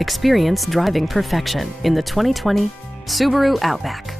Experience driving perfection in the 2020 Subaru Outback.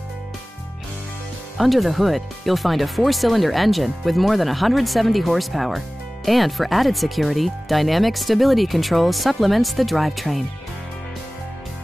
Under the hood, you'll find a four-cylinder engine with more than 170 horsepower. And for added security, Dynamic Stability Control supplements the drivetrain.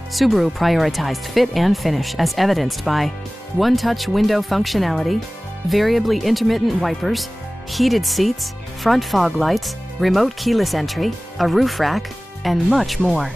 Subaru prioritized fit and finish as evidenced by one-touch window functionality, variably intermittent wipers, heated seats, front fog lights, remote keyless entry, a roof rack, and much more.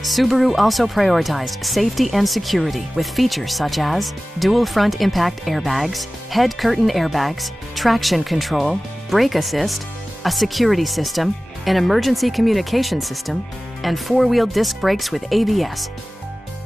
Subaru also prioritized safety and security with features such as dual front impact airbags, head curtain airbags, traction control, brake assist, a security system, an emergency communication system, and four-wheel disc brakes with ABS.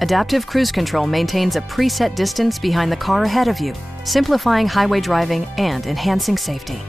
Adaptive Cruise Control maintains a preset distance behind the car ahead of you, simplifying highway driving and enhancing safety.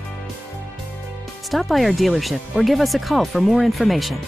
Stop by our dealership or give us a call for more information.